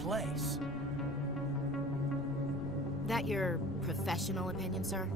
big place. That your professional opinion, sir?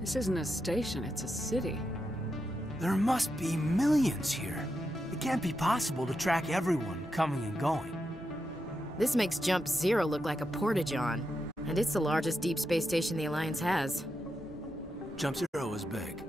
This isn't a station, it's a city. There must be millions here. It can't be possible to track everyone coming and going. This makes Jump Zero look like a porta-john. And it's the largest deep space station the Alliance has. Jump Zero is big.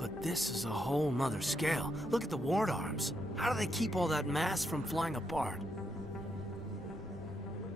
But this is a whole nother scale. Look at the ward arms. How do they keep all that mass from flying apart?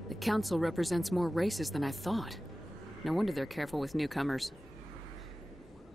The Council represents more races than I thought. No wonder they're careful with newcomers.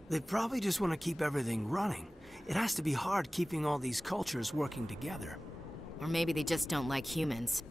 They probably just want to keep everything running. It has to be hard keeping all these cultures working together. Or maybe they just don't like humans.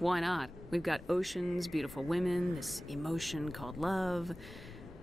Why not? We've got oceans, beautiful women, this emotion called love.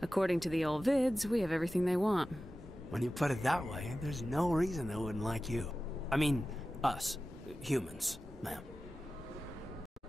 According to the old vids, we have everything they want. When you put it that way, there's no reason they wouldn't like you. I mean, us. Humans, ma'am.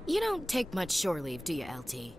You don't take much shore leave, do you, LT?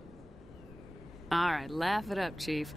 Alright, laugh it up, Chief.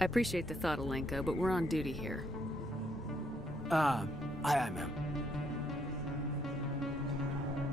I appreciate the thought, Alenko, but we're on duty here. Uh, aye aye, ma'am.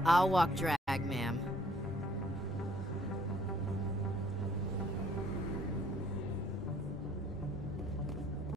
I'll walk Drax.